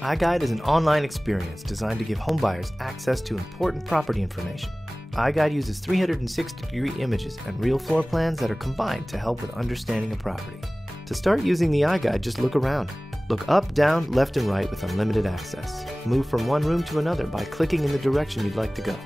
iGuide is an online experience designed to give homebuyers access to important property information. iGuide uses 360 degree images and real floor plans that are combined to help with understanding a property. To start using the iGuide, just look around. Look up, down, left, and right with unlimited access. Move from one room to another by clicking in the direction you'd like to go.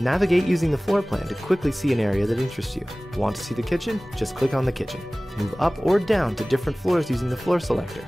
Navigate using the floor plan to quickly see an area that interests you. Want to see the kitchen? Just click on the kitchen. Move up or down to different floors using the floor selector.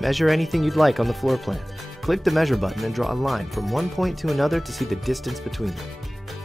Measure anything you'd like on the floor plan. Click the measure button and draw a line from one point to another to see the distance between them.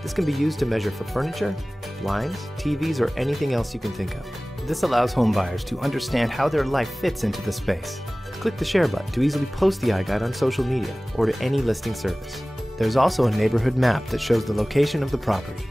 This can be used to measure for furniture, blinds, TVs, or anything else you can think of. This allows homebuyers to understand how their life fits into the space. Click the share button to easily post the iGuide on social media or to any listing service. There's also a neighborhood map that shows the location of the property.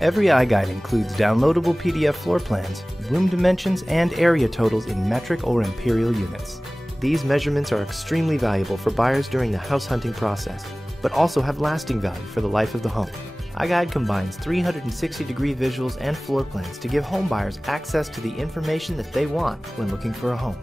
Every iGuide includes downloadable PDF floor plans, room dimensions, and area totals in metric or imperial units. These measurements are extremely valuable for buyers during the house hunting process, but also have lasting value for the life of the home. iGuide combines 360 degree visuals and floor plans to give home buyers access to the information that they want when looking for a home.